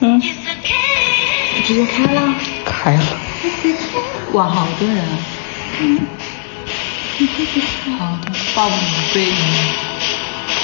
嗯，直接开了。开了。哇，好多人啊。嗯。好，抱抱你背影。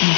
嗯。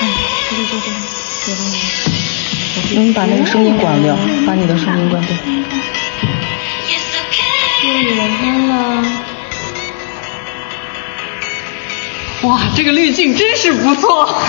嗯，这个这个，给到你。你把那个声音关掉，把你的声音关掉。又有人了。哇，这个滤镜真是不错。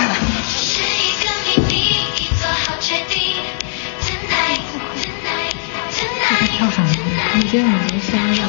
跳上来，看不见了，没声了。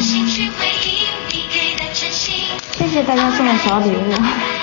谢谢大家送的小礼物，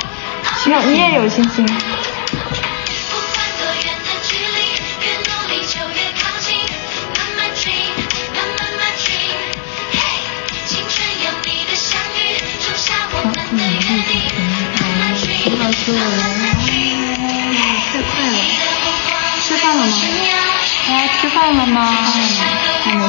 希望你也有信心。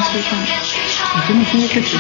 还没吃饭。我真的第一次吃，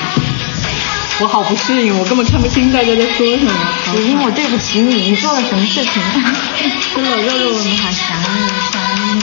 我好不适应，我根本看不清大家在说什么。因为我对不起你，你做了什么事情？吃了肉肉，你好想你，想你。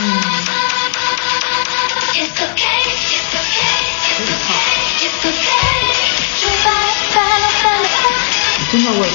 真的我。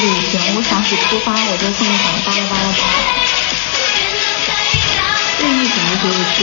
旅行，我想起出发，我就送一场巴拉巴拉巴拉。这一什么时候出？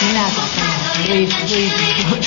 你俩早上来，这一这一直坐车。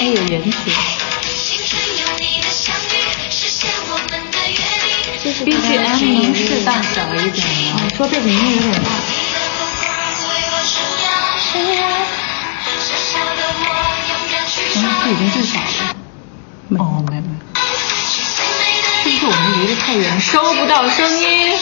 哎，有延迟。B G M 能适当小一点吗？说背景音乐有点大。这已经最小了。哦，没没。是不是我们离得太远，收不到声音？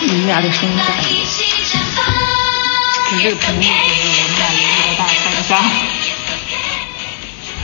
你们俩的声音大一点。你这个屏幕就是我们俩离得大，开一下。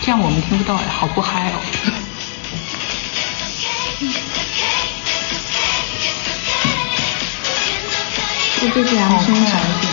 这样我们听不到呀，好不嗨哦。我这边声音小一点。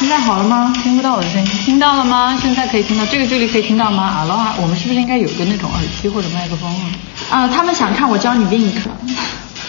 现在好了吗？听不到我的声音，听到了吗？现在可以听到，这个距离可以听到吗？啊了啊，我们是不是应该有一个那种耳机或者麦克风啊？啊，他们想看我教你 wink。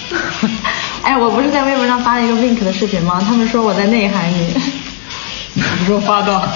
哎，我不是在微博上发了一个 wink 的视频吗？他们说我在内涵你。什么时候发的？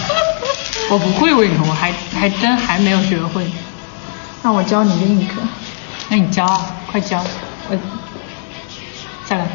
我不会 wink，我还还真还没有学会。那我教你 wink。那你教啊，快教。我再来。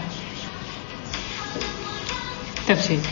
对不起。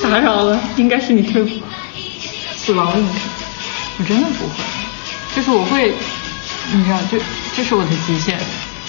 打扰了，应该是你退死亡 wink，我真的不会，就是我会，你知道，就这是我的极限，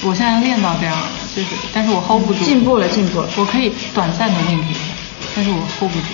我现在练到这样了，就是，但是我 hold 不住。进步了，进步了，我可以短暂的 wink 一下，但是我 hold 不住。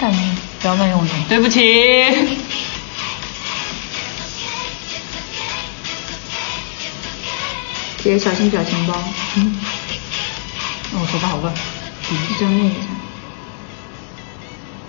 干嘛？不要乱用的，对不起。姐小心表情包。嗯。我头发好乱。整理一下。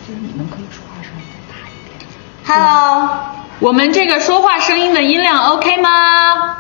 就是你们可以说。Hello，我们这个说话声音的音量 OK 吗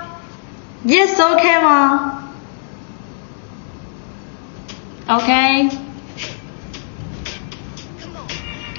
？Yes OK 吗？OK。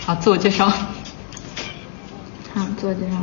好，自我介绍。好，自我介绍。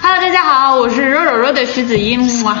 Hello，大家好，我是肉肉肉的徐子英。哇。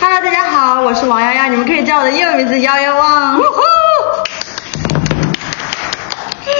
Hello，大家好，我是王幺幺，你们可以叫我的英文名字幺幺旺。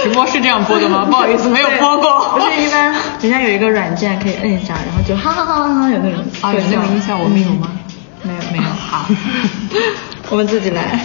直播是这样播的吗？不好意思，没有播过。不是一般，人家有一个软件可以摁一下，然后就哈哈哈哈哈有那种。啊，有那种音效，我们有吗？没有，没有。好，我们自己来。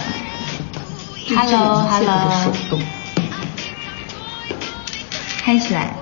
Hello，Hello。开起来。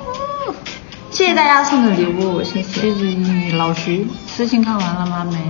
谢谢大家送的礼物，谢谢。谢谢你，老徐。私信看完了吗？没有。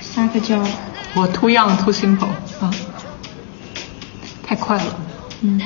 撒个娇，我 too young too simple 啊，太快了。嗯。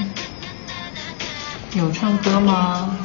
有唱歌吗？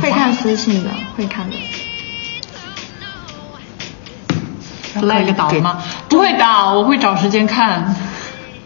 会看私信的，会看的。赖个倒吗？不会倒，我会找时间看。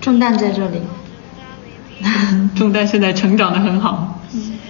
重担在这里。重担现在成长的很好。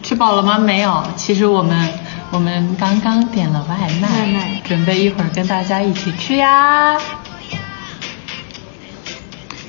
吃饱了吗？没有。其实我们。我们刚刚点了外卖，准备一会儿跟大家一起吃呀。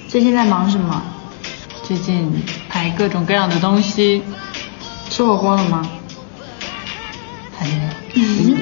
最近在忙什么？最近拍各种各样的东西。吃火锅了吗？还没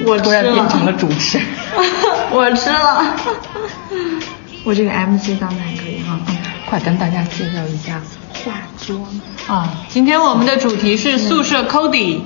有。我突然变成了主持。我吃了。我这个 MC 当的还可以哈。快跟大家介绍一下化妆啊！今天我们的主题是宿舍 Cody，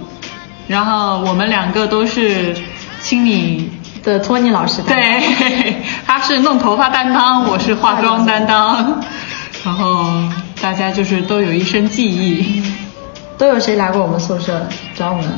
然后我们两个都是清理的托尼老师。对，他是弄头发担当，我是化妆担当，然后大家就是都有一身技艺。都有谁来过我们宿舍找我们？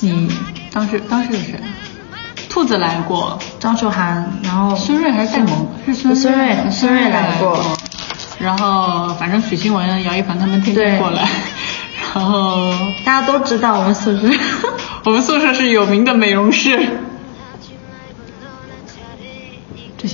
你当时当时有谁？兔子来过，张韶涵，然后孙瑞还是戴萌？是孙孙瑞，孙瑞来过。然后反正许新文、姚一凡他们天天过来。然后大家都知道我们宿舍，我们宿舍是有名的美容室。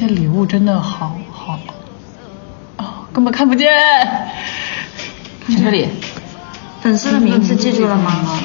些礼物真的好好。根本看不见。看这里，粉丝的名字记住了吗？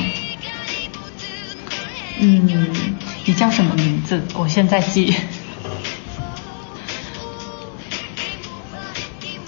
嗯，你叫什么名字？我现在记。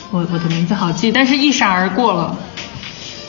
我我的名字好记，但是一闪而过了。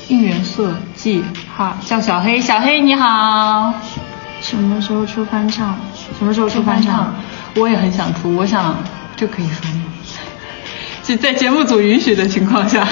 应援色记哈，叫小黑，小黑你好。什么时候出翻唱？什么时候出翻唱？我也很想出，我想这可以说吗？就在节目组允许的情况下，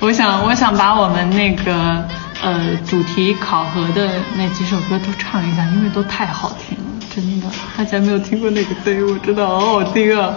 我想我想把我们那个呃主题考核的那几首歌都唱一下，因为都太好听了，真的。大家没有听过那个 demo，真的好好听啊。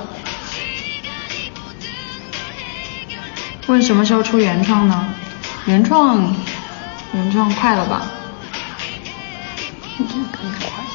问什么时候出原创呢？原创，原创快了吧？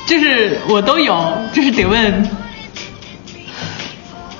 就是我都有，就是得问。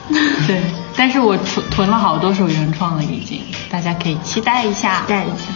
对。但是我囤囤了好多首原创了，已经，大家可以期待一下。期待一下。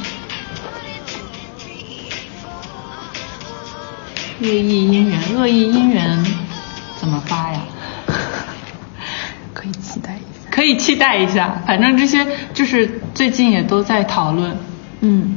恶意姻缘，恶意姻缘怎么发呀？可以期待一下。可以期待一下，反正这些就是最近也都在讨论。嗯，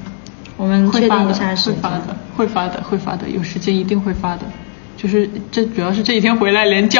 我们会发的，会发的，会发的，会发的，有时间一定会发的。就是这主要是这几天回来连觉，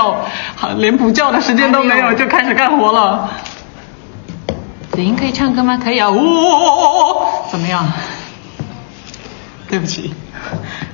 好连补觉的时间都没有，就开始干活了。子英可以唱歌吗？可以啊，呜，怎么样？对不起，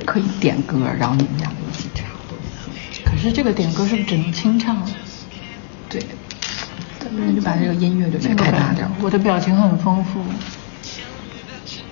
可以点歌，然后你们两个一起唱。可是这个点歌是不是只能清唱？对，咱们就把这个音乐就开大点。我的表情很丰富，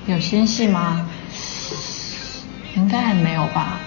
有新戏吗？应该还没有吧。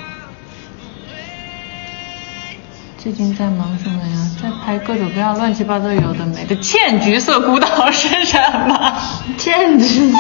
最近在忙什么呀？在拍各种各样乱七八糟有的没的。浅橘色孤岛是什么？浅橘，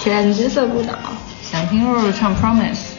浅橘色孤岛。想听若若唱 Promise。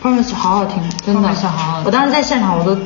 Promise 好好听，真的。好好。我当时在现场我都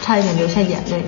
差一点流下眼泪。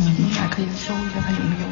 嗯，还可以搜一下看有没有。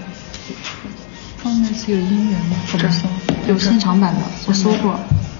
Promise 有音源吗？怎么搜？有现场版的，我搜过。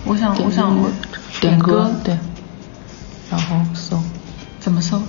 我想，我想我点歌，对。然后搜，怎么搜？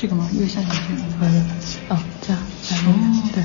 这个吗？右下角这个？嗯，哦，这样，哦，对。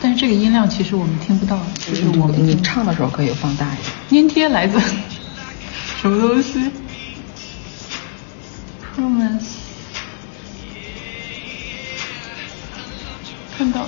但是这个音量其实我们听不到，就是我们你唱的时候可以放大一点。粘贴来自 什么东西？Promise。看到。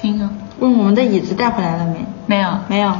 听啊。问我们的椅子带回来了没？没有，没有。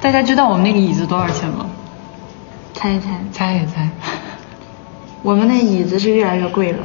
大家知道我们那个椅子多少钱吗？猜一猜，猜一猜，我们那椅子是越来越贵了，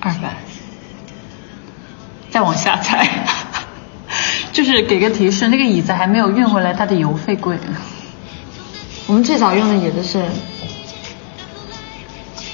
二百，再往下猜，就是给个提示，那个椅子还没有运回来，它的邮费贵。我们最早用的椅子是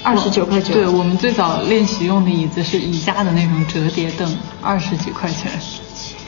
二十九块九，对我们最早练习用的椅子是宜家的那种折叠凳，二十几块钱，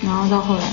然后到后来。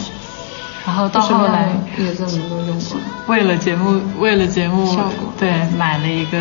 然后到后来也这么多用过。为了节目，为了节目，效果对，买了一个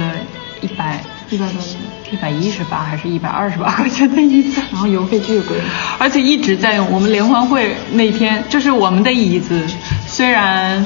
一百一百多一百一十八还是一百二十八块钱的椅子，然后邮费巨贵，而且一直在用。我们联欢会那天，就是我们的椅子，虽然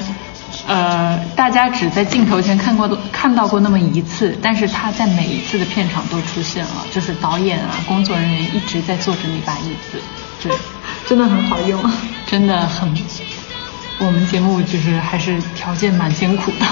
呃大家只在镜头前看过看到过那么一次，但是它在每一次的片场都出现了，就是导演啊工作人员一直在坐着那把椅子，对，真的很好用，真的很。我们节目就是还是条件蛮艰苦的。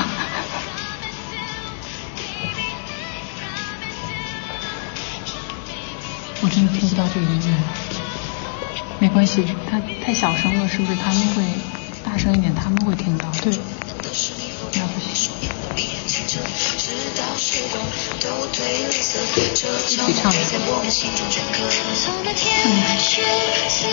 我真的听不到这个音乐。没关系它太小声了是不是？他们会大声一点他们会听到。对。一起唱一下。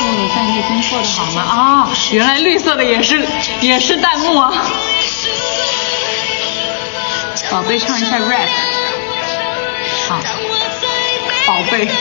嗯，在那边过得好吗？啊，原来绿色的也是也是弹幕啊。宝贝，唱一下 rap。好。宝贝。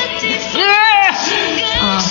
嗯。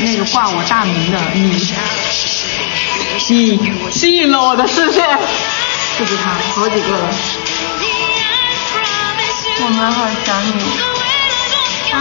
那个挂我大名的你，你吸引了我的视线。不止他，好几个了。我们好想你。啊。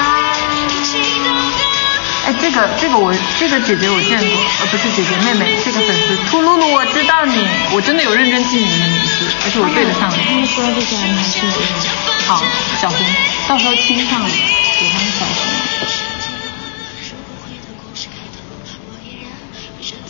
哎，这个这个我这个姐姐我见过，呃不是姐姐妹妹，这个粉丝兔露露我知道你，我真的有认真记你的名字，而且我对得上你。他们说这家人还是有用的。好，小红，到时候清唱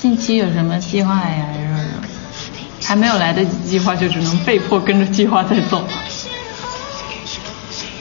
近期有什么计划呀，肉肉？还没有来得及计划，就只能被迫跟着计划在走。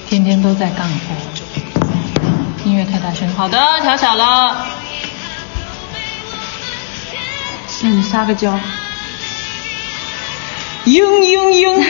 天天都在干活。音乐太大声，好的，调小了。那你撒个娇。嘤嘤嘤。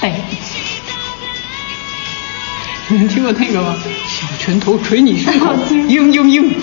哎。你们听过那个吗？小拳头捶你胸口，嘤嘤嘤。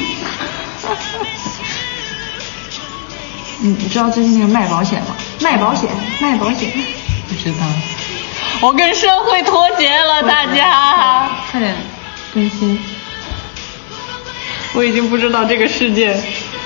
你你知道最近那个卖保险吗？卖保险，卖保险。不知道。我跟社会脱节了，大家。快点更新。我已经不知道这个世界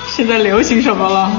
现在流行什么了。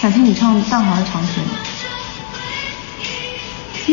想听你唱蛋黄的长裙。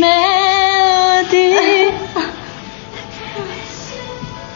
Melody。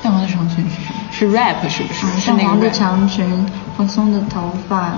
蛋黄的长裙是什么？是 rap 是不是？是那个。蛋黄的长裙，蓬松的头发，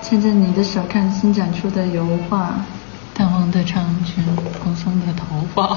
牵着你的手看新展出的油画。淡黄的长裙，蓬松的头发。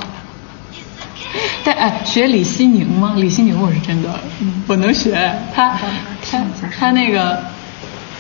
但哎，学李希宁吗？李希宁我是真的，我能学。他他他那个，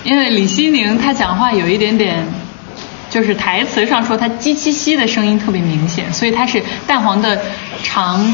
因为李希宁他讲话有一点点，就是台词上说他叽叽叽的声音特别明显，所以他是淡黄的长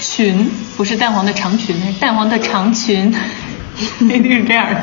裙，不是淡黄的长裙，是淡黄的长裙，一定是这样的。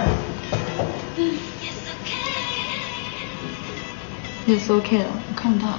Yes OK 了，我看不到。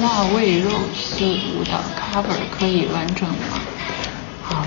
辣味肉丝舞蹈 cover 可以完整吗？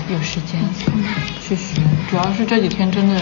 好，有时间去学。主要是这几天真的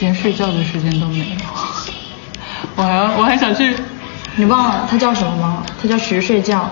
连睡觉的时间都没有。我还要我还想去，你忘了他叫什么吗？他叫徐睡觉。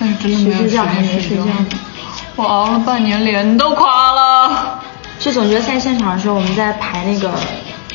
但是真的没有时徐睡觉还间睡觉没睡觉。我熬了半年，脸都垮了。去总决赛现场的时候，我们在排那个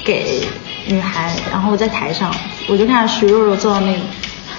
给女孩，然后在台上，我就看到徐若若坐到那个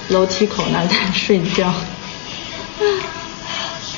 楼梯口那在睡觉。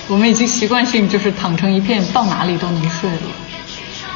我们已经习惯性就是躺成一片，到哪里都能睡了。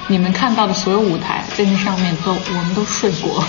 你们看到的所有舞台，在那上面都我们都睡过。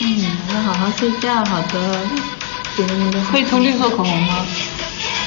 嗯，要好好睡觉，好的。可以涂绿色口红吗？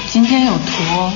今天有涂哦，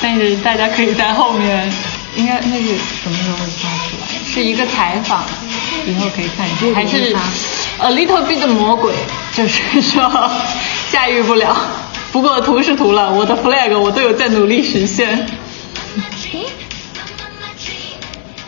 但是大家可以在后面，应该那是什么时候会发出来？是一个采访，以后可以看一下。还是 a little bit 的魔鬼，就是说驾驭不了。不过图是图了，我的 flag 我都有在努力实现。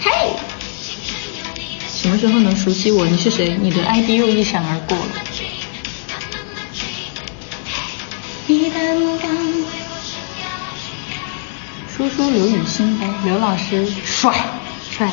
嘿，什么时候能熟悉我？你是谁？你的 ID 又一闪而过了。说说刘雨欣呗，刘老师帅。帅。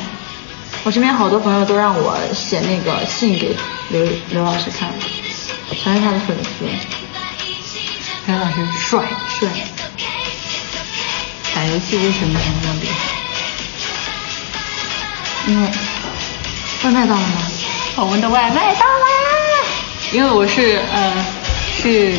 我身边好多朋友都让我写那个信给刘刘老师看，全是他的粉丝。刘老师帅。帅。打游戏为什么那么厉害？因为外卖到了吗？我们的外卖到啦！因为我是呃是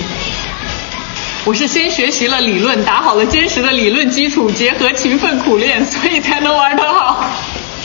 我是先学习了理论，打好了坚实的理论基础，结合勤奋苦练，所以才能玩得好。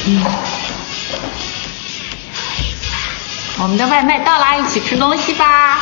嗯。我们的外卖到啦，一起吃东西吧。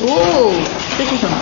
哦，这是什么？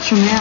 什么呀？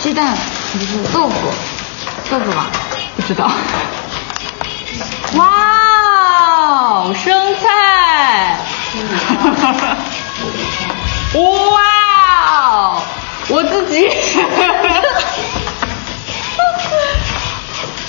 鸡蛋不是豆腐，豆腐吧？不知道。哇，生菜！哇，我自己。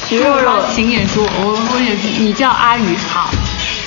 徐肉肉，请演出，我我也是，你叫阿宇好。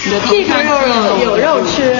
你的 pick 肉肉有肉吃。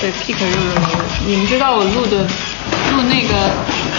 对，pick 肉肉有。你们知道我录的录那个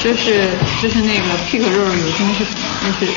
就是就是那个 pick 肉肉有声是什么？就是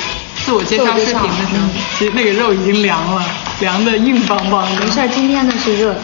自我介绍视频的时候，其实那个肉已经凉了，凉的硬邦邦的。没事，今天的是热的。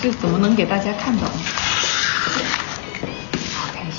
这怎么能给大家看到呢？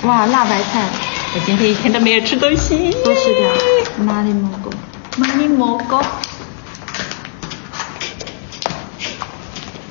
哇，辣白菜。我今天一天都没有吃东西，多吃点。马里蘑菇，马里蘑菇，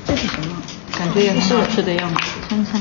这是什么？感觉也很好吃的样子。看看，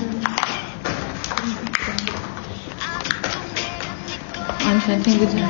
完全听不见。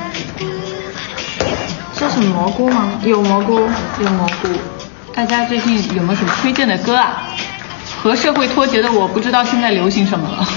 这是蘑菇吗？有蘑菇，有蘑菇。大家最近有没有什么推荐的歌啊？和社会脱节的我不知道现在流行什么了。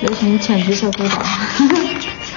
流行浅橘色歌吧。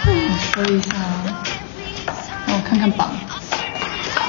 我搜一下，让我看看榜。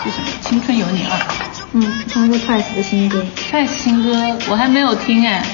是什么？青春有你二。嗯，他们说 Twice 的新歌。Twice 新歌我还没有听哎，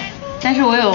但是我有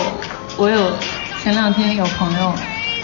我有前两天有朋友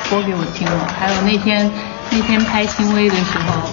播给我听了，还有那天那天拍轻微的时候，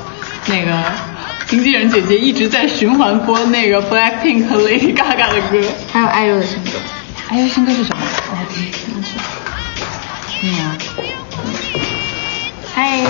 那个经纪人姐姐一直在循环播那个 Blackpink 和 Lady Gaga 的歌。还有爱肉的新歌。爱肉新歌是什么？我嗨，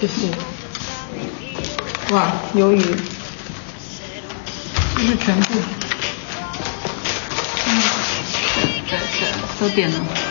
谢谢。哇，鱿鱼，这是全部。嗯，对对，都点了。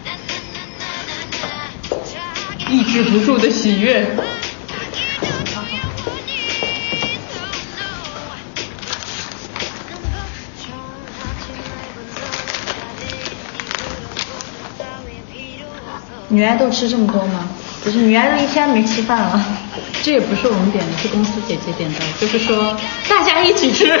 豆吃这么多吗？不是，女爱豆一天没吃饭了。这也不是我们点的，是公司姐姐点的，就是说大家一起吃，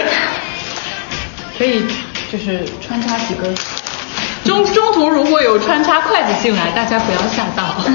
可以就是穿插几个。中中途如果有穿插筷子进来，大家不要吓到。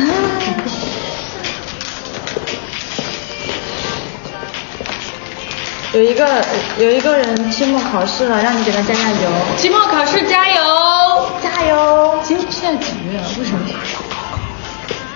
有一个有一个人期末考试了，让你给他加加油。期末考试加油，加油！今现在几月了？为什么？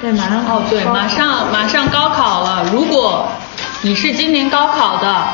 对，马上哦，对，马上马上高考了。如果你是今年高考的，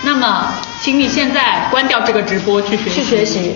那么请你现在关掉这个直播去学去学习。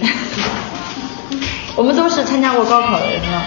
我们都是参加过高考的人了。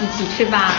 一起去吧。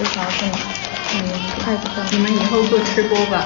嗯，筷子上。你们以后做吃播吧，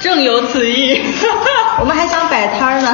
正有此意。我们还想摆摊呢。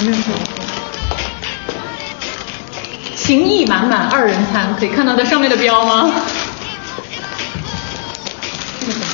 我没有说。情意满满二人餐，可以看到它上面的标吗？这个怎么？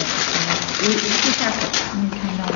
一一下口，你看到了。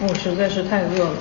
我实在是太饿了。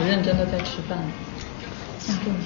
我认真的在吃饭。那给你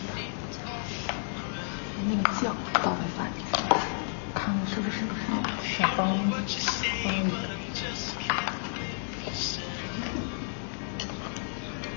那个酱倒在饭里，看看是不是小帮帮一个。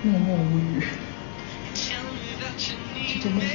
默默无语。这真的是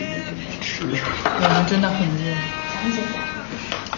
吃。我们真的很热。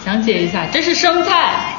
讲解一下，这是生菜，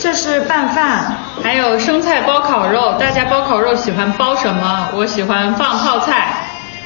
这是拌饭，还有生菜包烤肉。大家包烤肉喜欢包什么？我喜欢放泡菜，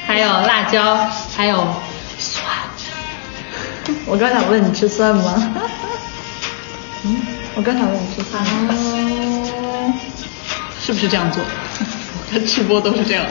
还有辣椒，还有蒜。我刚想问你吃蒜吗？嗯，我刚想问你吃蒜吗？是不是这样做？我看吃播都是这样。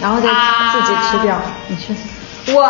然后再啊自己吃掉，你吃。我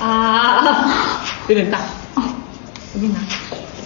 啊，有点大。我给你拿，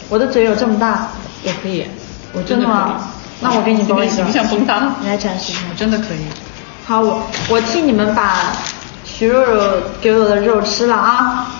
我的嘴有这么大，我可以，我真的吗。？那我给你包一个。你想崩塌。你来展示一下我。真的可以。好，我我替你们把徐肉肉给我的肉吃了啊。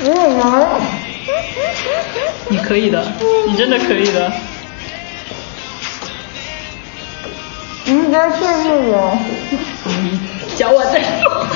嗯，你可以的，你真的可以的。你应该是我。教我再说。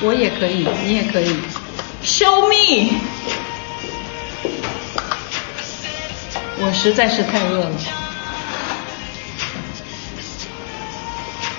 我也可以，你也可以。Show me。我实在是太饿了。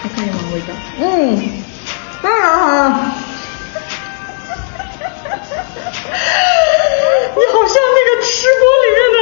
还可以吗？味道？嗯，非常好。你好像那个吃播里面的。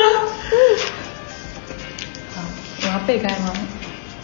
好，我要背盖吗？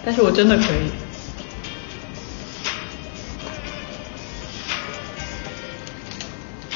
但是我真的可以。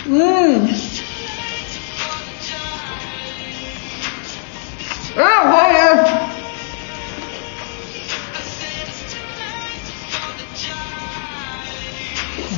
嗯。啊，可以。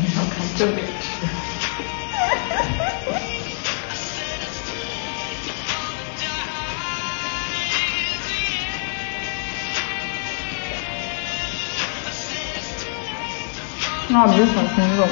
你要看正脸吃。那不是小鲜肉。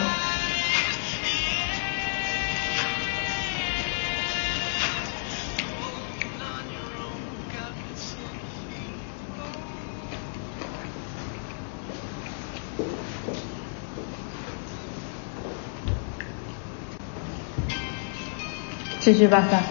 继续拌饭。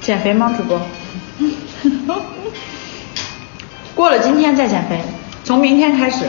减肥吗，主播？过了今天再减肥，从明天开始。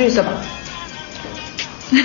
绿色吧。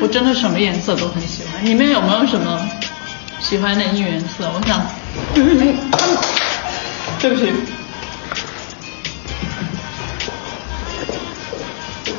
我真的什么颜色都很喜欢。你们有没有什么喜欢的应援色？我想，对不起，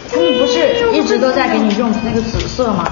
他们不是一直都在给你用那个紫色吗？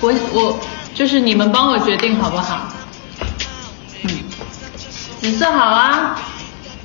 我我就是你们帮我决定好不好？嗯，紫色好啊，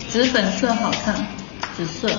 紫粉色好看，紫色，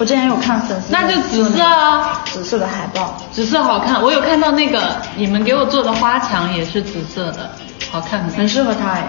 我之前有看粉丝，那就紫色啊，紫色的海报。紫色好看。我有看到那个你们给我做的花墙也是紫色的，好看。很适合他哎。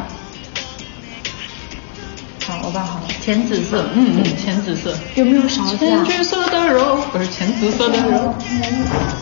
好，我办好了。浅紫色，嗯嗯，浅紫色。有没有勺子啊浅？橘色的肉，不是浅紫色的肉。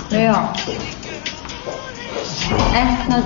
没有。哎，那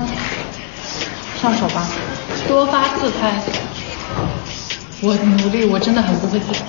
上手吧。多发自拍。我努力，我真的很不会自拍。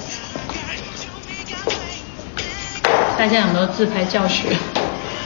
大家有没有自拍教学？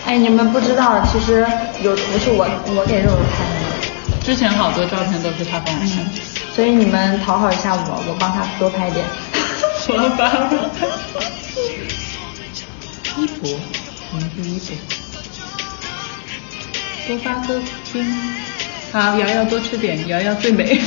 哎，你们不知道，其实有图是我我给肉肉拍的，之前好多照片都是他帮我拍。所以你们讨好一下我，我帮他多拍点。我把衣服，我们是衣服。多发个心。好，瑶瑶多吃点，瑶瑶最美。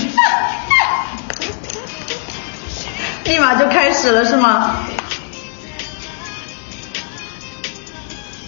立马就开始了是吗？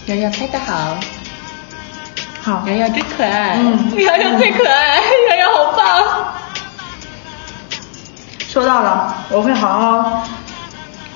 瑶瑶拍的好。好瑶瑶真可爱，嗯瑶瑶最可爱，瑶瑶好棒。收到了，我会好好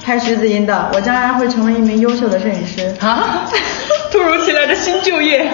拍徐子音的，我将来会成为一名优秀的摄影师。啊！突如其来的新就业，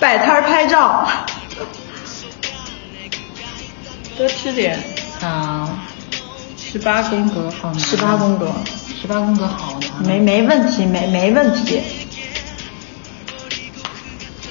摆摊儿拍照。多吃点糖，十八宫格好难，十八宫格，十八宫格好难，没没问题，没没问题。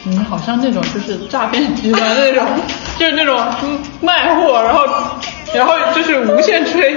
你们好像那种就是诈骗集团那种，就是那种嗯卖货，然后然后就是无限吹，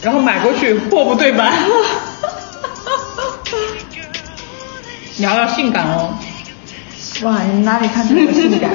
然后买过去货不对版。聊聊性感哦，哇，你哪里看出我性感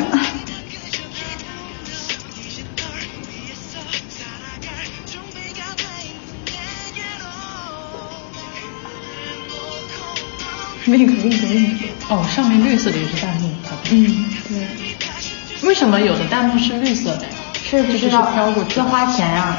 ？wink wink wink。哦，上面绿色的也是弹幕，嗯，对，为什么有的弹幕是绿色的？是不是知道飘过去要花钱啊、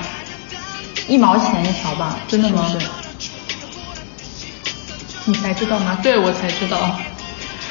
一毛钱一条吧？真的吗是你才知道吗？对，我才知道。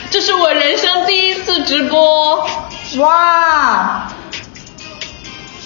这是我人生第一次直播，哇，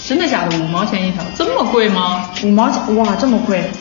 真的假的？五毛钱一条，这么贵吗？五毛钱，哇，这么贵？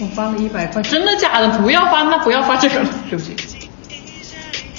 我发了一百块，真的假的？不要发，那不要发这个了，对不起。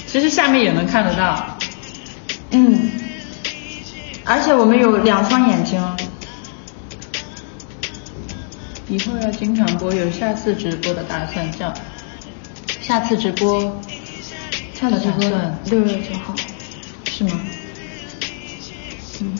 其实下面也能看得到，嗯，而且我们有两双眼睛。以后要经常播，有下次直播的打算，叫下次直播，下次直播六月九号。是吗？嗯，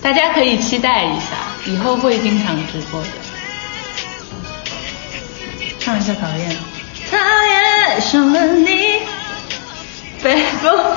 大家可以期待一下，以后会经常直播的。唱一下讨厌。讨厌上了你，北风。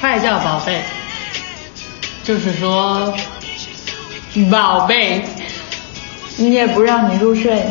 快叫宝贝，就是说，宝贝，你也不让你入睡。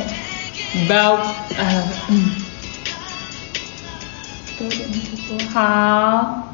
宝，呃，嗯，多点直播好。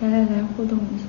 来来来，互动一下。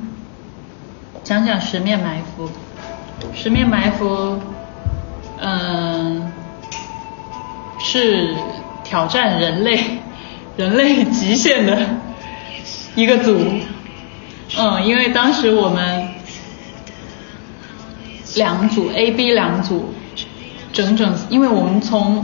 讲讲十面埋伏，十面埋伏，嗯，是挑战人类 人类极限的一个组，嗯，因为当时我们两组 A、B 两组，整整，因为我们从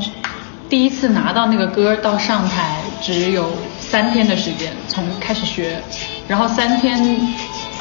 第一次拿到那个歌到上台只有三天的时间，从开始学，然后三天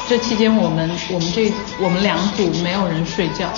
这期间我们我们这我们两组没有人睡觉，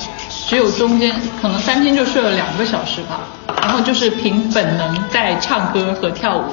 只有中间可能三天就睡了两个小时吧，然后就是凭本能在唱歌和跳舞。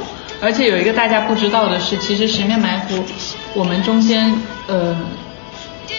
而且有一个大家不知道的是，其实十面埋伏我们中间呃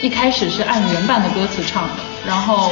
一开始是按原版的歌词唱的，然后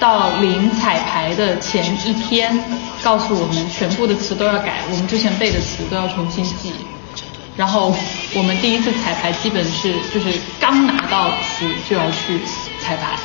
到临彩排的前一天，告诉我们全部的词都要改，我们之前背的词都要重新记。然后我们第一次彩排基本是就是刚拿到词就要去彩排，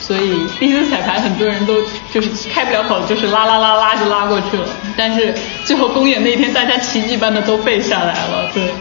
所以第一次彩排很多人都就是开不了口，就是拉拉拉拉就拉过去了。但是最后公演那天，大家奇迹般的都背下来了，对，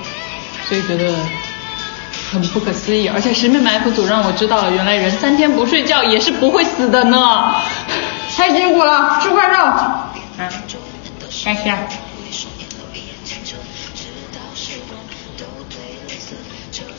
所以觉得很不可思议。而且十面埋伏组让我知道了，原来人三天不睡觉也是不会死的呢。太辛苦了，吃块肉。啊，开下。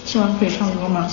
吃完可以唱歌吗？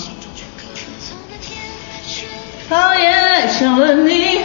讨厌上了你。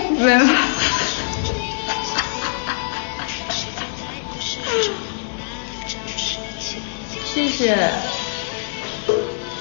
谢谢，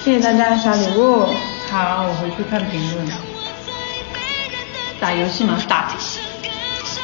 谢谢大家的小礼物。好，我回去看评论。打游戏吗？打。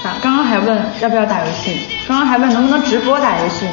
打，刚刚还问要不要打游戏，刚刚还问能不能直播打游戏。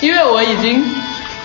因为我已经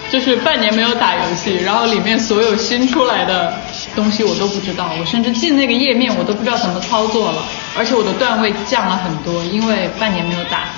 就是半年没有打游戏，然后里面所有新出来的东西我都不知道，我甚至进那个页面我都不知道怎么操作了，而且我的段位降了很多，因为半年没有打，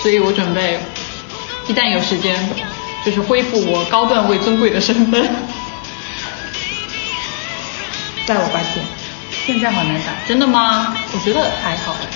所以我准备一旦有时间，就是恢复我高段位尊贵的身份。带我八天。现在好难打，真的吗？我觉得还好哎。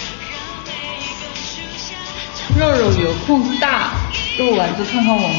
肉肉有空大肉丸子看看我们，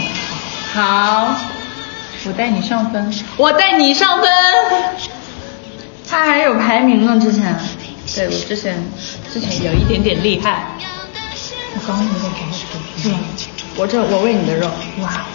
好。我带你上分，我带你上分。他还有排名呢，之前。对我之前之前有一点点厉害。我刚刚有点着急。是吗？我这我喂你的肉。哇，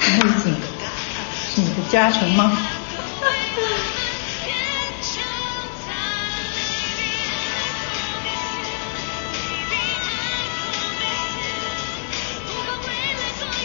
内景是你的加成吗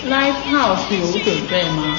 ？Live House 有准备吗？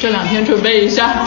这两天准备一下。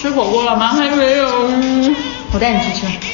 吃火锅了吗？还没有。我带你去吃。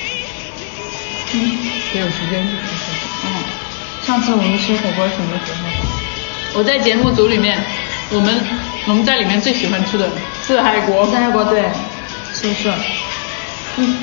嗯，得有时间去吃火锅。嗯，上次我们吃火锅什么时候？我在节目组里面，我们我们在里面最喜欢吃的自嗨锅。自嗨锅对，是不是。嗯，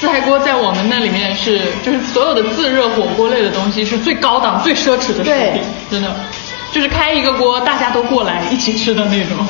自嗨锅在我们那里面是，就是所有的自热火锅类的东西是最高档、最奢侈的食品，真的，就是开一个锅大家都过来一起吃的那种。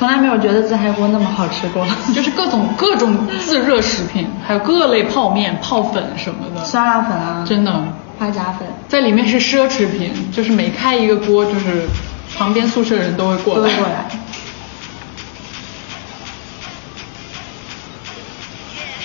从来没有觉得自嗨锅那么好吃过，就是各种各种自热食品，还有各类泡面、泡粉什么的，酸辣粉啊，真的，花甲粉，在里面是奢侈品，就是每开一个锅，就是旁边宿舍人都会过来，都会过来。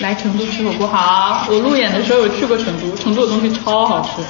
来成都吃火锅好，我路演的时候有去过成都，成都的东西超好吃。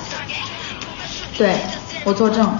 对，我作证。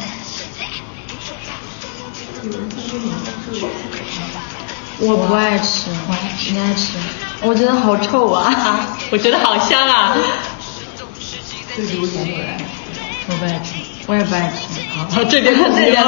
我不爱吃，我爱吃，你爱吃？我觉得好臭啊！我觉得好香啊！这榴莲我爱吃，我不爱吃，我也不爱吃。好，这边这边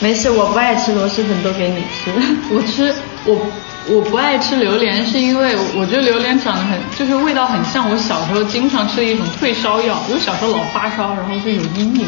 没事，我不爱吃螺蛳粉都给你吃。我吃我我不爱吃榴莲，是因为我觉得榴莲长得很，就是味道很像我小时候经常吃的一种退烧药。我小时候老发烧，然后就有阴影。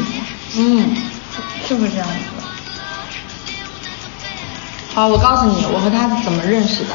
嗯，是不是这样子？好，我告诉你，我和他是怎么认识的，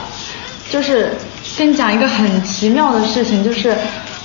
就是跟你讲一个很奇妙的事情，就是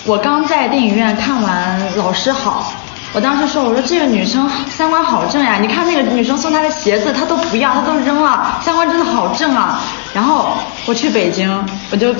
我刚在电影院看完《老师好》，我当时说，我说这个女生三观好正呀，你看那个女生送她的鞋子，她都不要，她都扔了，三观真的好正啊。然后我去北京，我就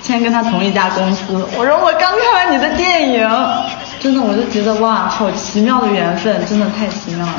先跟她同一家公司，我说我刚看完你的电影，真的我就觉得哇，好奇妙的缘分，真的太奇妙了。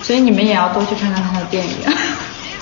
所以你们也要多去看看她的电影。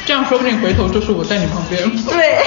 这样说不定回头就是我在你旁边。对。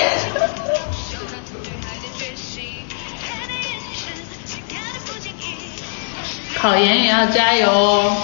考研也要加油哦。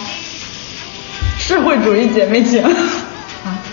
社会主义姐妹情。啊？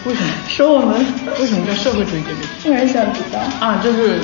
为什么？说我们为什么叫社会主义姐妹情？我也想知道。啊，就是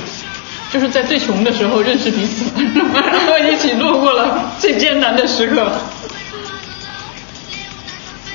就是在最穷的时候认识彼此，然后一起度过了 最艰难的时刻。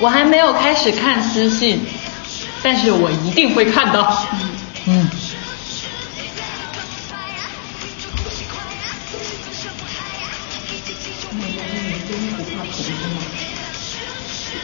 我还没有开始看私信。但是我一定会看到。嗯。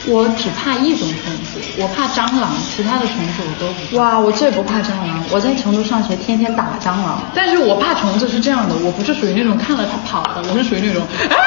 我只怕一种虫子，我怕蟑螂，其他的虫子我都不怕。哇，我最不怕蟑螂，我在成都上学，天天打蟑螂。但是我怕虫子是这样的，我不是属于那种看了它跑的，我是属于那种啊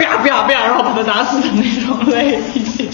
啪啪啪，然后把它打死的那种类型。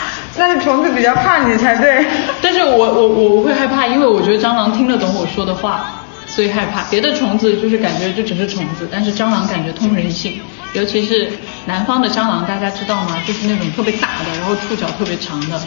那是虫子比较怕你才对。但是我我我会害怕，因为我觉得蟑螂听得懂我说的话，所以害怕。别的虫子就是感觉就只是虫子，但是蟑螂感觉通人性，尤其是南方的蟑螂，大家知道吗？就是那种特别大的，然后触角特别长的，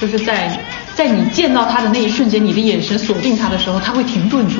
就是在在你见到它的那一瞬间，你的眼神锁定它的时候，它会停顿住。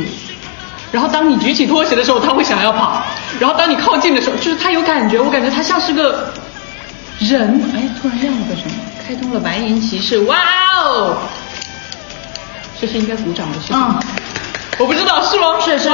然后当你举起拖鞋的时候，它会想要跑。然后当你靠近的时候，就是它有感觉，我感觉它像是个人。哎，突然亮了个什么？开通了白银骑士，哇哦！这是应该鼓掌的事情。嗯，我不知道是吗？是是是，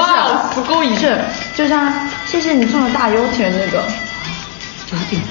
不勾引。是，就像谢谢你送的大油田那个。有点。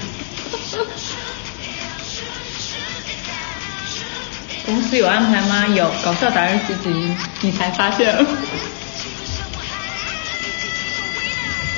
公司有安排吗？有，搞笑达人徐子怡，你才发现。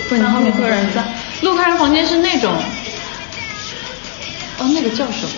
不，你后面客人在。陆客人房间是那种，哦，那个叫什么？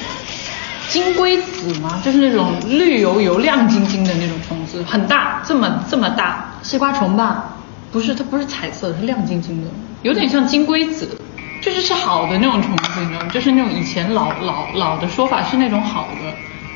金龟子吗？就是那种绿油油、亮晶晶的那种虫子，很大，这么这么大。西瓜虫吧？不是，它不是彩色的，是亮晶晶的，有点像金龟子，就是是好的那种虫子，你知道吗？就是那种以前老老老的说法是那种好的，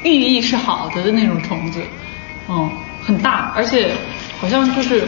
寓意是好的的那种虫子，嗯，很大，而且好像就是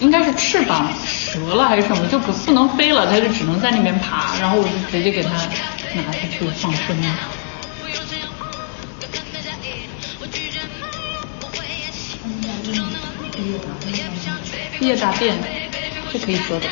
应该是翅膀折了还是什么，就不不能飞了，它就只能在那边爬，然后我就直接给它拿出去放生毕业答辩，这可以说的？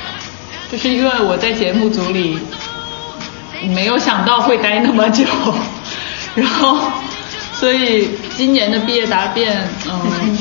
就是因为我在节目组里没有想到会待那么久，然后所以今年的毕业答辩，嗯，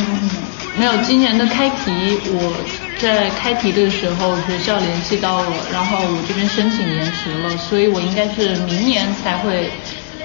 没有今年的开题，我在开题的时候学校联系到我，然后我这边申请延迟了，所以我应该是明年才会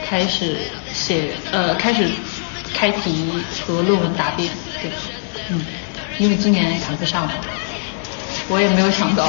开始写，呃，开始开题和论文答辩，对，嗯。因为今年赶不上了，我也没有想到，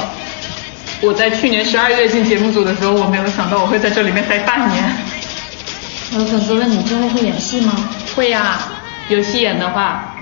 我在去年十二月进节目组的时候，我没有想到我会在这里面待半年。有粉丝问你之后会演戏吗？会呀，有戏演的话。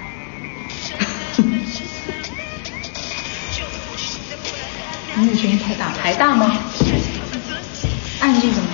你声音太大，还大吗？按这个吗？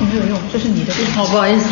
没有用，这是你的电好，不好意思。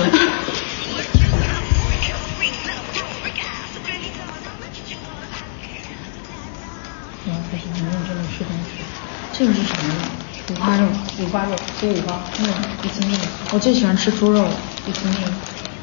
这个是什么肉？五花肉，五花肉，猪五花，嗯，一斤面。我最喜欢吃猪肉了，一斤面。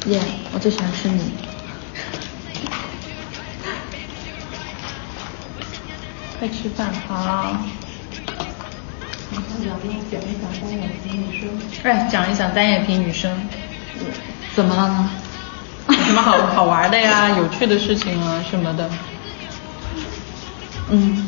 耶，我最喜欢吃你。快吃饭，好。哎，讲一讲单眼皮女生。怎么了呢？有什么好好玩的呀？有趣的事情啊什么的。嗯。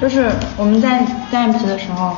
就是我们在单眼皮的时候，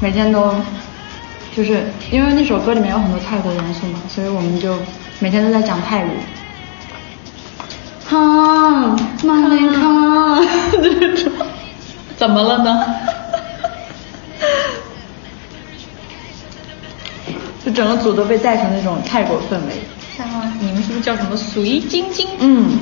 每天都，就是因为那首歌里面有很多泰国元素嘛，所以我们就每天都在讲泰语。怎么了呢？就整个组都被带成那种泰国氛围。像你们是不是叫什么水晶晶？嗯，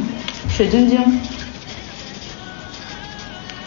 水晶晶。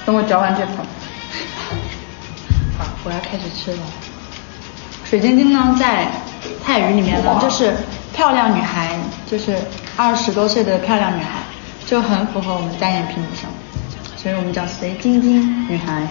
等我嚼完这口，好，我要开始吃了。水晶晶呢，在泰语里面呢，就是漂亮女孩，就是二十多岁的漂亮女孩，就很符合我们单眼皮女生，所以我们叫水晶晶女孩。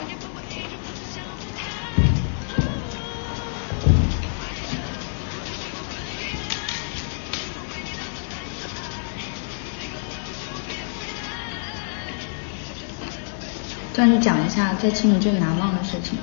讲一下在青旅最难忘的事情。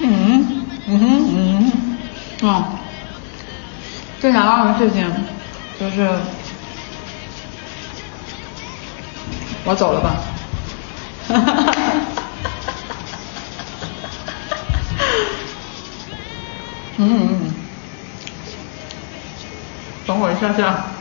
嗯嗯哼嗯哦，最难忘的事情就是我走了吧。哈哈哈哈哈。嗯嗯。等我一下下。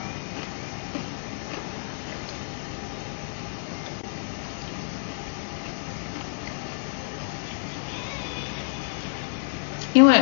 因为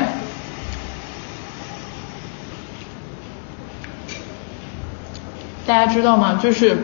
大家知道吗？就是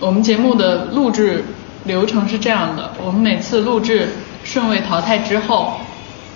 我们节目的录制流程是这样的：我们每次录制顺位淘汰之后，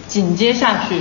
紧接下去，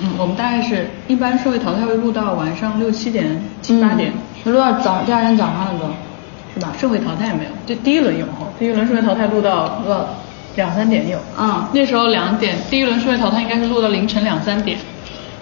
嗯，我们大概是一般顺位淘汰会录到晚上六七点、七八点，录到早第二天早上了都，是吧？顺位淘汰没有，就第一轮有哈，第一轮顺位淘汰录到呃。两三点有，嗯，那时候两点，第一轮顺位淘汰应该是录到凌晨两三点，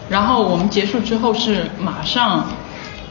然后我们结束之后是马上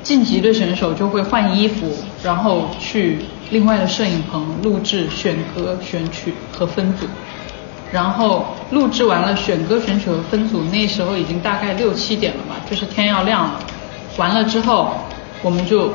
晋级的选手就会换衣服，然后去另外的摄影棚录制选歌、选曲和分组，然后录制完了选歌、选曲和分组，那时候已经大概六七点了吧，就是天要亮了，完了之后我们就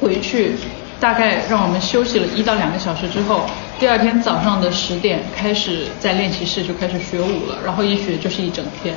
回去。大概让我们休息了一到两个小时之后，第二天早上的十点开始在练习室就开始学舞了，然后一学就是一整天。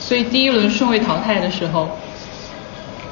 所以第一轮顺位淘汰的时候，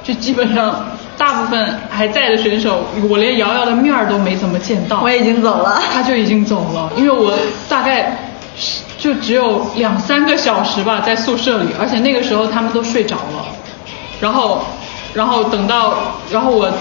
就基本上大部分还在的选手，我连瑶瑶的面儿都没怎么见到。我已经走了，他就已经走了，因为我大概就只有两三个小时吧在宿舍里，而且那个时候他们都睡着了。然后，然后等到，然后我。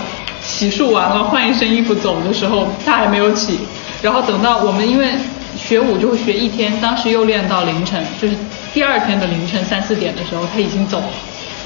洗漱完了，换一身衣服走的时候，他还没有起。然后等到我们因为学舞就会学一天，当时又练到凌晨，就是第二天的凌晨三四点的时候，他已经走了。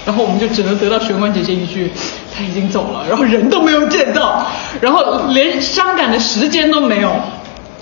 然后我们就只能得到玄关姐姐一句，他已经走了，然后人都没有见到，然后连伤感的时间都没有。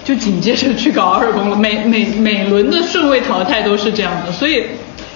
就紧接着去搞二宫了。每每每轮的顺位淘汰都是这样的，所以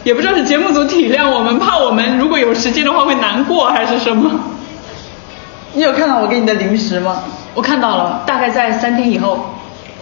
也不知道是节目组体谅我们，怕我们如果有时间的话会难过，还是什么。你有看到我给你的零食吗？我看到了，大概在三天以后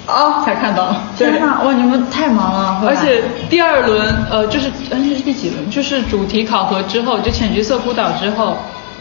啊，才看到。对天呐，哇，你们太忙了，而且第二轮，呃，就是呃那是第几轮？就是主题考核之后，就浅橘色孤岛之后，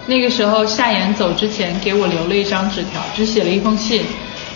那个时候夏言走之前给我留了一张纸条，只写了一封信，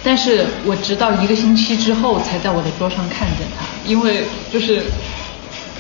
但是我直到一个星期之后才在我的桌上看见它，因为就是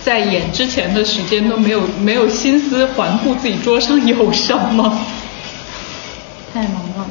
在演之前的时间都没有没有心思环顾自己桌上有什么。太忙了。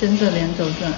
真的连轴转，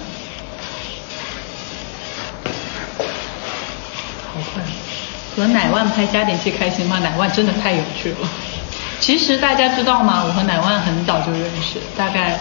好快！和乃万拍加点戏开心吗？乃万真的太有趣了。其实大家知道吗？我和乃万很早就认识，大概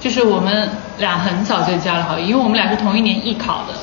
就是我们俩很早就加了好友，因为我们俩是同一年艺考的，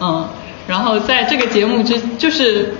嗯。然后在这个节目之，就是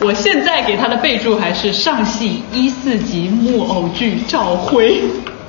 我现在给他的备注还是上戏一四级木偶剧赵辉，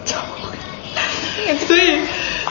赵辉，所以。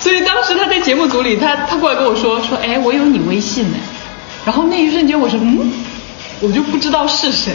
所以当时他在节目组里，他他过来跟我说说，哎，我有你微信呢。然后那一瞬间我说，嗯，我就不知道是谁。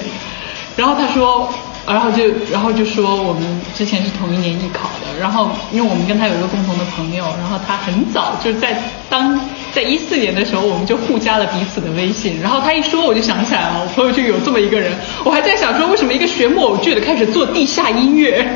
然后他说，然后就然后就说我们之前是同一年艺考的。然后因为我们跟他有一个共同的朋友，然后他很早就在当在一四年的时候，我们就互加了彼此的微信。然后他一说，我就想起来了，我朋友圈有这么一个人。我还在想说，为什么一个学木偶剧的开始做地下音乐？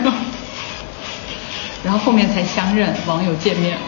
然后后面才相认，网友见面了。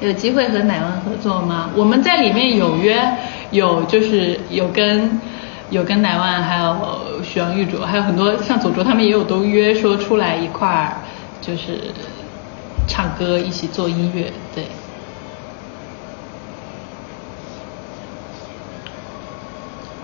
有机会和乃万合作吗？我们在里面有约，有就是有跟有跟乃万，还有许阳玉卓，还有很多像左卓他们也有都约说出来一块儿，就是唱歌，一起做音乐，对。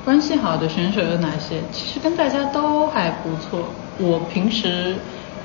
关系好的选手有哪些？其实跟大家都还不错。我平时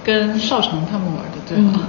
跟邵成他们玩的最好，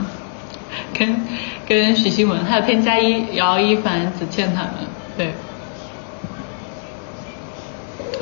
跟跟许新文，还有天加一、姚一凡、子倩他们。对，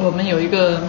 我们有一个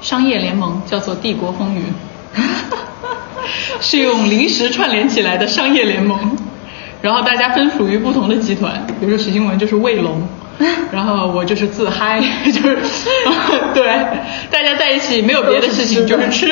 商业联盟，叫做《帝国风云》，是用临时串联起来的商业联盟。然后大家分属于不同的集团，比如说徐新文就是卫龙。然后我就是自嗨，就是 对，大家在一起没有别的事情，就是吃。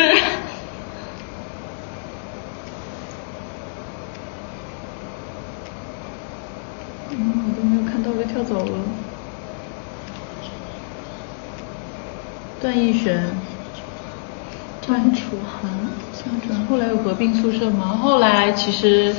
嗯，我都没有看到被跳走了。段奕璇，段楚涵，后来有合并宿舍吗？后来其实。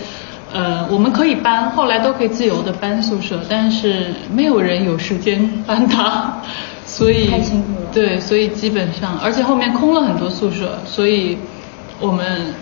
呃，我们可以搬，后来都可以自由的搬宿舍，但是没有人有时间搬它，所以太辛苦了。对，所以基本上，而且后面空了很多宿舍，所以我们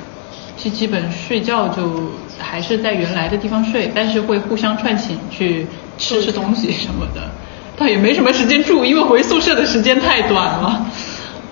就基本睡觉就还是在原来的地方睡，但是会互相串寝去吃吃东西什么的，倒也没什么时间住，因为回宿舍的时间太短了。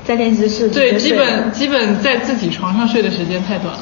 在练习室对，基本基本在自己床上睡的时间太短了。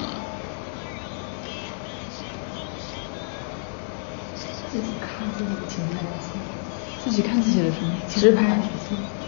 自己看自己的什么？实拍，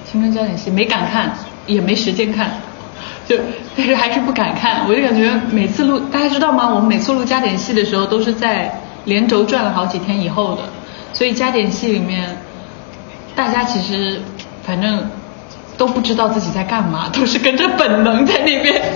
青春焦点戏没敢看，也没时间看，就但是还是不敢看。我就感觉每次录，大家知道吗？我们每次录加点戏的时候，都是在连轴转了好几天以后的，所以加点戏里面，大家其实反正都不知道自己在干嘛，都是跟着本能在那边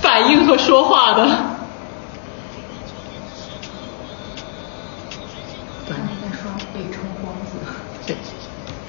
反应和说话的。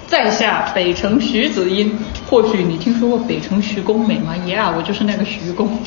在下北城徐子音，或许你听说过北城徐公美吗？耶啊，我就是那个徐公。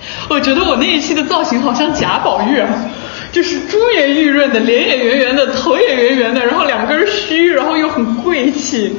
我觉得我那一期的造型好像贾宝玉啊，就是珠圆玉润的，脸也圆圆的，头也圆圆的，然后两根须，然后又很贵气。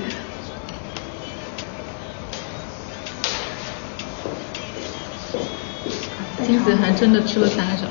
金子涵真的吃了三个小时，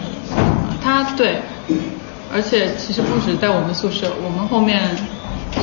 他对，而且其实不止在我们宿舍，我们后面。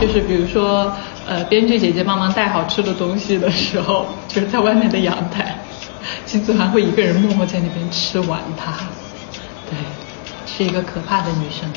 就是比如说，呃，编剧姐姐帮忙带好吃的东西的时候，就是在外面的阳台，金子涵会一个人默默在那边吃完它。对，是一个可怕的女生。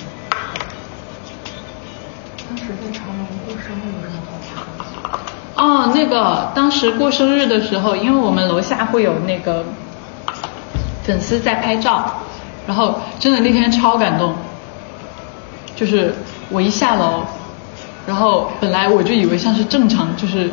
当时在长隆过生日有什么好吃的？哦，那个当时过生日的时候，因为我们楼下会有那个粉丝在拍照，然后真的那天超感动，就是我一下楼，然后本来我就以为像是正常，就是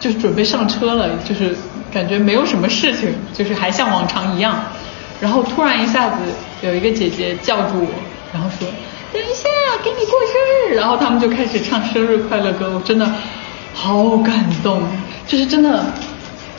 就是准备上车了，就是感觉没有什么事情，就是还像往常一样，然后突然一下子有一个姐姐叫住我，然后说等一下给你过生日，然后他们就开始唱生日快乐歌，我真的好感动，就是真的。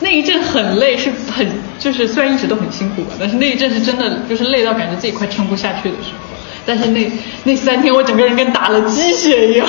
那一阵很累，是很就是虽然一直都很辛苦吧，但是那一阵是真的就是累到感觉自己快撑不下去的时候。但是那那三天我整个人跟打了鸡血一样。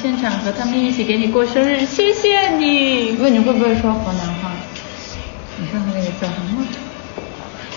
现场和他们一起给你过生日，谢谢你。问你会不会说河南话？你看看那个叫什么？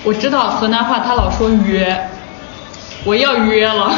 我知道河南话，他老说约，我要约了，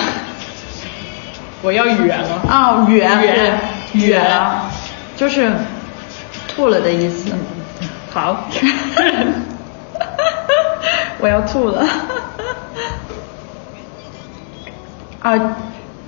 我要远了。啊，远远远，就是吐了的意思。好，我要吐了。啊，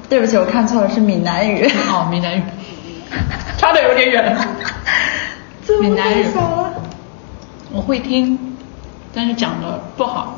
对不起，我看错了，是闽南语。哦，闽南语，差的有点远。闽南语我会听，但是讲的不好。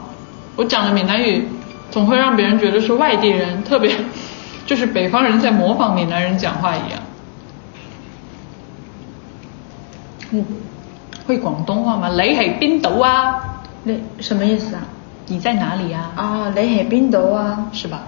我讲的闽南语总会让别人觉得是外地人，特别就是北方人在模仿闽南人讲话一样。嗯，会广东话吗？你喺邊度啊？你什么意思啊？你在哪里啊？啊，你喺邊度啊？是吧？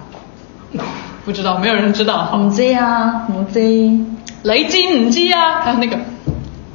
不知道，没有人知道。唔知啊，唔知。雷金唔知啊，还有那个，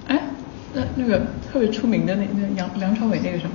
哎，那那个特别出名的那那梁梁朝伟那个什么，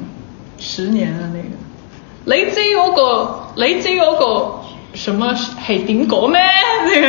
十年啊那个，你知嗰个，你知嗰个什么系点讲咩？那个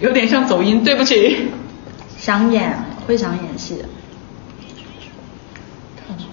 有点像走音，对不起。想演，会想演戏。看什么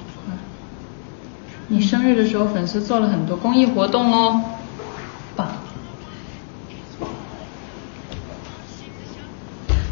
你生日的时候，粉丝做了很多公益活动哦，棒。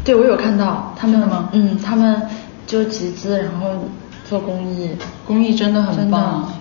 对，我有看到他们真的吗嗯，他们就集资，然后做公益。公益真的很棒。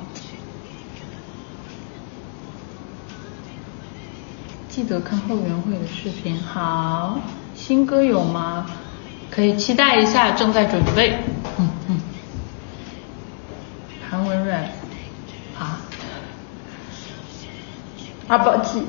记得看后援会的视频。好，新歌有吗？可以期待一下，正在准备。嗯嗯。韩文 rap 啊，阿宝记，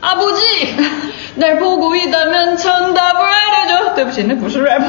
阿宝记，날보고있다면천답을알려 줘。 对不起，那不是 rap。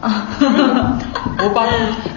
啊，我巴。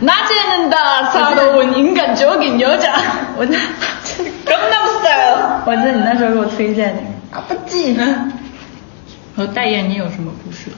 낮에는다사로운인간적인여 자。 我这，这耿南 style。我记得你那时候给我推荐的。阿宝记？和戴燕妮有什么故事？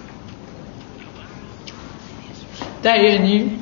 戴燕妮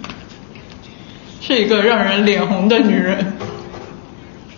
是一个让人脸红的女人。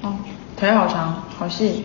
哦，腿好长。好细。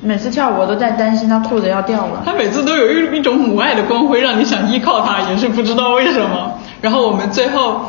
每次跳舞我都在担心他裤子要掉了。他每次都有一一种母爱的光辉，让你想依靠他，也是不知道为什么。然后我们最后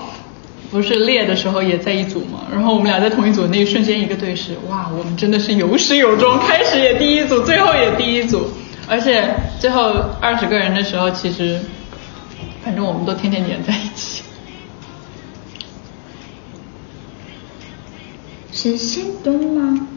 不是列的时候也在一组嘛，然后我们俩在同一组那一瞬间一个对视，哇，我们真的是有始有终，开始也第一组，最后也第一组，而且最后二十个人的时候，其实反正我们都天天黏在一起。是心动吗？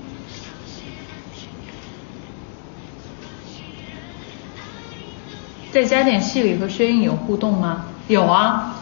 再加点戏里和薛颖有互动吗？有啊，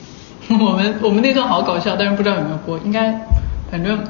我们我们那段好搞笑，但是不知道有没有播，应该，反正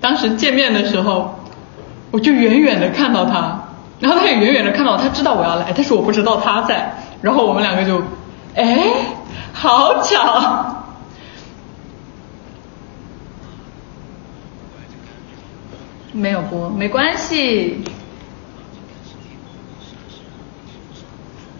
当时见面的时候，我就远远的看到他，然后他也远远的看到，他知道我要来，但是我不知道他在，然后我们两个就，哎，好巧，没有播，没关系。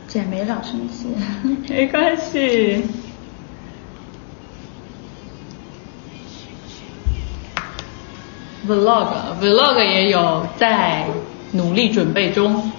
姐妹老生气。没关系。vlog vlog 也有在努力准备中。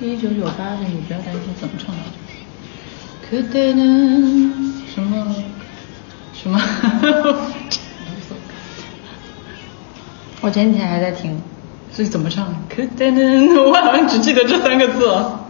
一九九八的你不要担心，怎么唱来着？什么什么？我前几天还在听。这是怎么唱？呢？我好像只记得这三个字哦。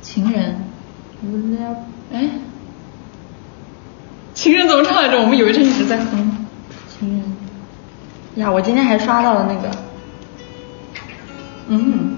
情人，无聊，哎，情人怎么唱来着？我们以为这一直在哼。情人，呀，我今天还刷到了那个，嗯。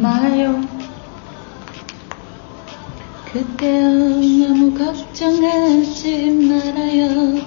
嗯 마요 그대 너무 걱정하지 말아요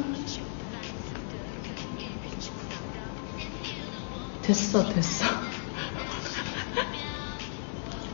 됐어 됐어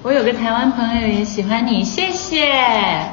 我有个台湾朋友也喜欢你，谢谢。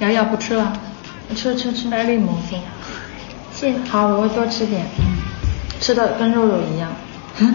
瑶瑶不吃了，吃吃吃，百里魔蜂。谢，好，我会多吃点，嗯，吃的跟肉肉一样。 总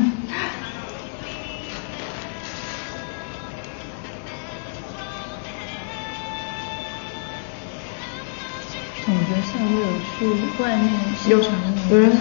觉得下午有去外面有有人问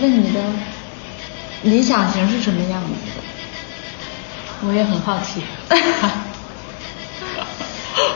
问你的理想型是什么样子的？我也很好奇。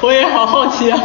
我也好好奇啊！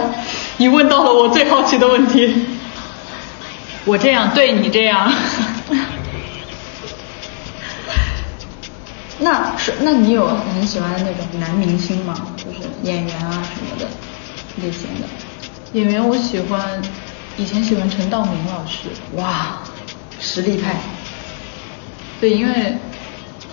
你问到了我最好奇的问题。我这样对你这样。那是，那你有很喜欢的那种男明星吗？就是演员啊什么的类型的。演员我喜欢，以前喜欢陈道明老师。哇，实力派。对，因为，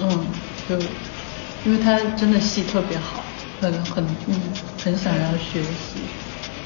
嗯，就因为他真的戏特别好，很很嗯，很想要学习。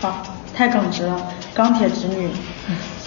好，太耿直了，钢铁直女。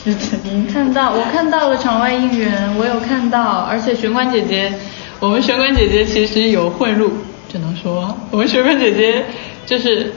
徐子英看到，我看到了场外应援，我有看到，而且玄关姐姐。我们玄关姐姐其实有混入，只能说我们玄关姐姐就是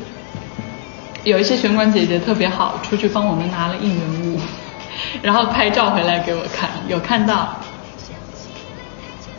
有一些玄关姐姐特别好，出去帮我们拿了应援物，然后拍照回来给我看，有看到。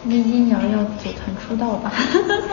咪音瑶要组团出道吧？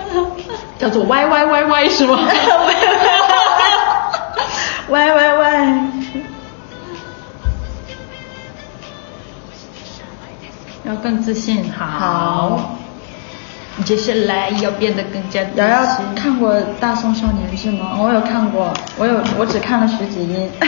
叫做 Y Y Y Y 是吗？Y Y Y。要更自信，好。接下来要变得更加。瑶瑶看过《大宋少年志》吗？我有看过，我有，我只看了徐子音。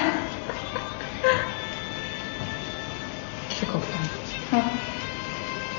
吃口饭。好。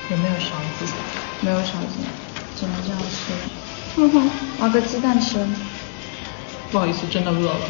有没有勺子？没有勺子，只能这样吃。哼哼，挖个鸡蛋吃。不好意思，真的饿了。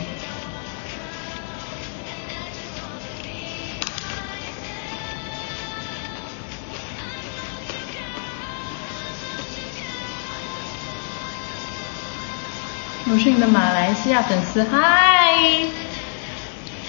我是你的马来西亚粉丝，嗨，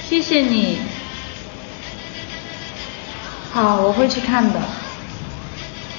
谢谢你。好，我会去看的。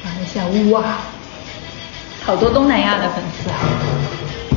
马来西亚，哇，好多东南亚的粉丝啊！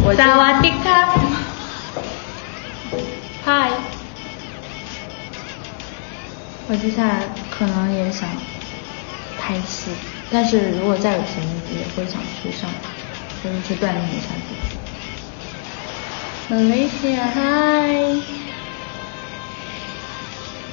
我萨瓦迪卡，嗨。我接下来可能也想拍戏，但是如果再有钱，也会想去上，就是去锻炼一下自己。Malaysia，嗨！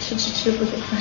吃吃吃不准饭。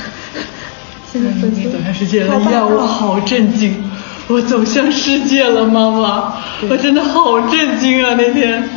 现在你走向世界了呀！我好震惊，我走向世界了，妈妈，我真的好震惊啊那天。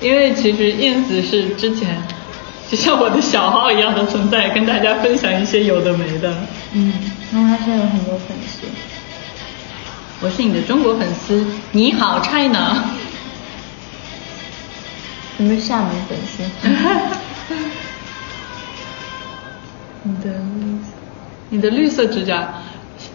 因为其实 ins 是之前就像我的小号一样的存在，跟大家分享一些有的没的。嗯，然后他现在有很多粉丝。我是你的中国粉丝，你好 China。有没有厦门粉丝？你 的你的绿色指甲，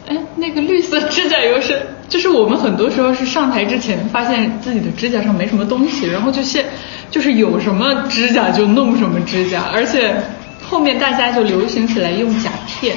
哎，那个绿色指甲油是，就是我们很多时候是上台之前发现自己的指甲上没什么东西，然后就现就是有什么指甲就弄什么指甲，而且后面大家就流行起来用甲片，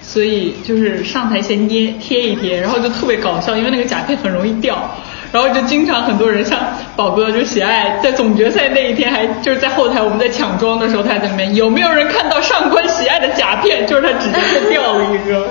所以就是上台先捏贴一贴，然后就特别搞笑，因为那个甲片很容易掉。然后就经常很多人像宝哥就喜爱在总决赛那一天还就是在后台我们在抢妆的时候他还在里面有没有人看到上官喜爱的甲片就是他指甲片掉了一个。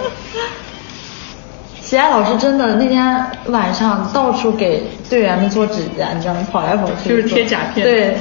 喜爱老师真的那天晚上到处给队员们做指甲，你知道吗？跑来跑去就是贴甲片。对，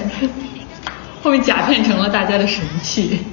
后面甲片成了大家的神器。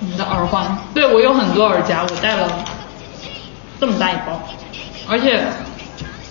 你的耳环，对我有很多耳夹，我戴了。这么大一包，而且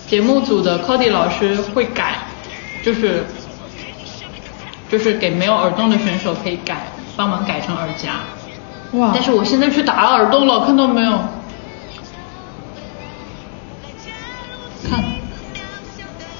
节目组的 Cody 老师会改，就是就是给没有耳洞的选手可以改，帮忙改成耳夹。哇但是我现在去打耳洞了，看到没有？看，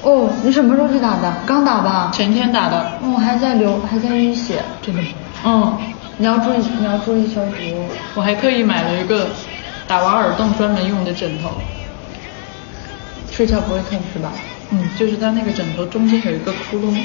哦，你什么时候去打的？刚打吧？前天打的，哦，还在流，还在淤血。真的吗？嗯，你要注意，你要注意消毒。我还特意买了一个打完耳洞专门用的枕头。睡觉不会痛是吧？嗯，就是它那个枕头中间有一个窟窿。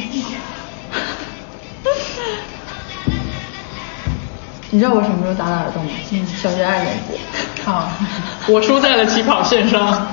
你知道我什么时候打的耳洞吗？嗯小学二年级。好，我输在了起跑线上。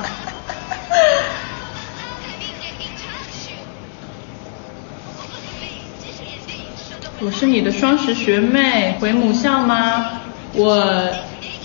我是你的双十学妹，回母校吗？我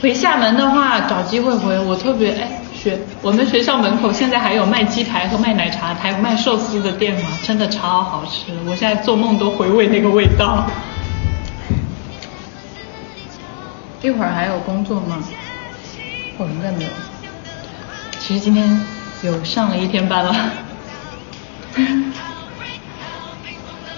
回厦门的话，找机会回。我特别哎，学我们学校门口现在还有卖鸡排和卖奶茶，还有卖寿司的店吗？真的超好吃，我现在做梦都回味那个味道。一会儿还有工作吗？我应该没有。其实今天有上了一天班了。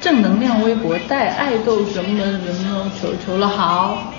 正能量微博带爱豆什么什么，求求了好。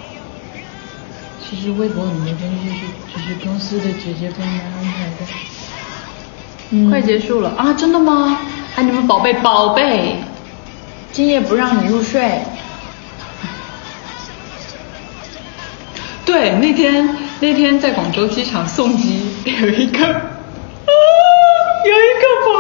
其实微博很多东西是只是公司的直接帮忙安排的。嗯快结束了啊？真的吗？哎，你们宝贝宝贝，今夜不让你入睡。对，那天那天在广州机场送机，有一个，啊，有一个朋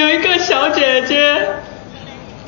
友，有一个小姐姐，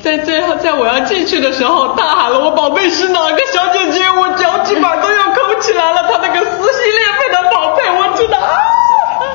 在最后在我要进去的时候大喊了：“我宝贝是哪个小姐姐？我脚趾板都要抠起来了，她那个撕心裂肺的宝贝，我真的啊！”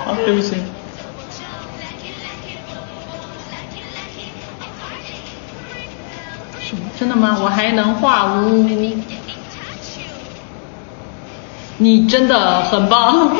好，对不起。什么？真的吗？我还能画呜呜。你真的很棒。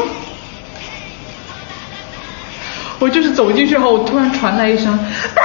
我就是走进去后，我突然传来一声“宝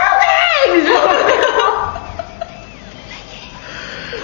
贝”，你知道吗？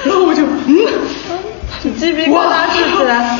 然后我就嗯，鸡皮疙瘩竖起来。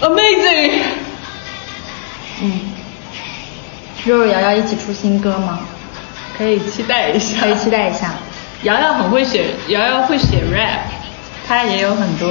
，amazing。嗯。肉肉瑶瑶一起出新歌吗？可以期待一下，可以期待一下。瑶瑶很会写，瑶瑶会写 rap，她也有很多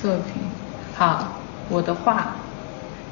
作品。好，我的画，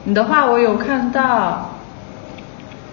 你的画我有看到，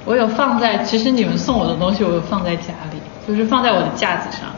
我有放在，其实你们送我的东西我有放在家里，就是放在我的架子上。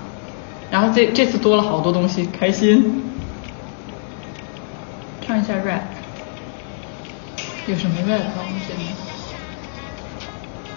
然后这这次多了好多东西，开心。唱一下 rap，有什么 rap 啊？我姐妹？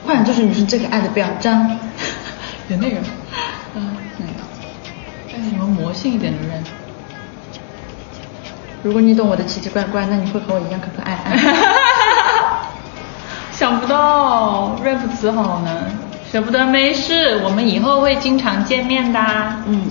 快点，就是你是最可爱的表彰。有那个，嗯，那个，还有什么魔性一点的 rap？？如果你懂我的奇奇怪怪，那你会和我一样可可爱爱。想不到 rap 词好难，舍不得没事，我们以后会经常见面的。嗯，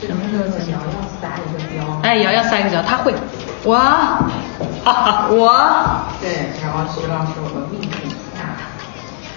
什么时候见面？要撒一个娇。哎，瑶瑶撒一个娇，她会。我哈哈，我对，然后徐老师我们命很大。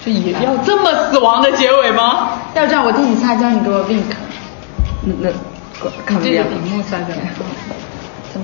这也要这么死亡的结尾吗？要这样，我替你撒娇，你给我 wink。那那看这个屏幕撒娇。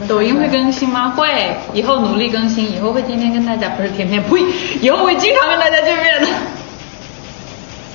抖音会更新吗？会，以后努力更新，以后会天天跟大家，不是天天，呸，以后会经常跟大家见面的。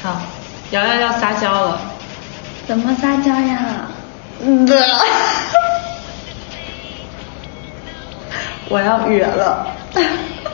好，瑶瑶要撒娇了。怎么撒娇呀？嗯的。我要哕了。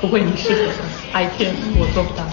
不会，你适合的。I can，我做不到。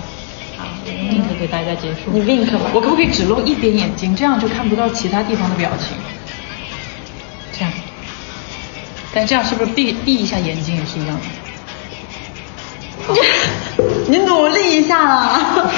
好，我用 wink 给大家结束。你 wink 吧我可不可以只露一边眼睛，这样就看不到其他地方的表情？这样。但这样是不是闭闭一下眼睛也是一样的？你努力一下啦。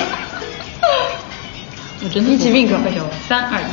我真的一起点，三二一。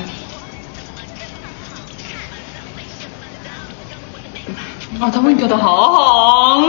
哦，他 wink 的好好。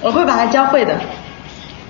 我会把它教会的。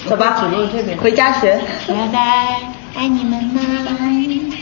走吧，这边回家学。拜拜，爱你们呐，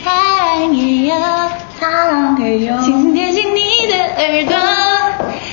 爱你哟，擦浪嘿哟轻轻贴近你的耳朵，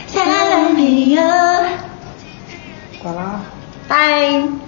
撒浪嘿哟。挂了，拜。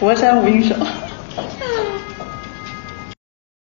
佛山无影手。